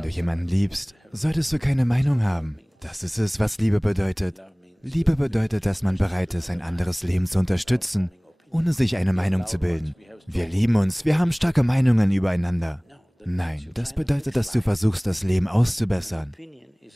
Wenn du jemanden liebst, solltest du keine Meinung haben. Das ist es, was Liebe bedeutet. Liebe bedeutet, dass man bereit ist, ein anderes Leben zu unterstützen, ohne sich eine Meinung zu bilden. Wir lieben uns, wir haben starke Meinungen übereinander. Nein, das bedeutet, dass du versuchst, das Leben auszubessern.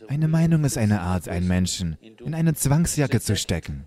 Eine Meinung ist eine Art, einen Menschen in eine Zwangsjacke zu stecken.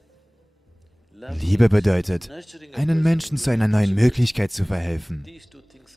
Liebe bedeutet, einen Menschen zu einer neuen Möglichkeit zu verhelfen.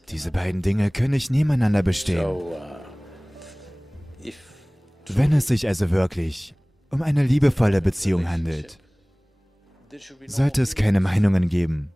Diese beiden Dinge können nicht nebeneinander bestehen. Wenn es sich also wirklich um eine liebevolle Beziehung handelt, sollte es keine Meinungen geben.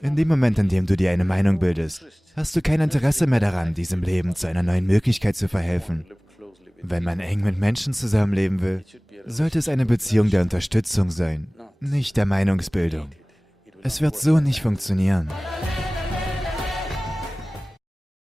In dem Moment, in dem du dir eine Meinung bildest, hast du kein Interesse mehr daran, diesem Leben zu einer neuen Möglichkeit zu verhelfen. Wenn man eng mit Menschen zusammenleben will, sollte es eine Beziehung der Unterstützung sein, nicht der Meinungsbildung. Es wird so nicht funktionieren.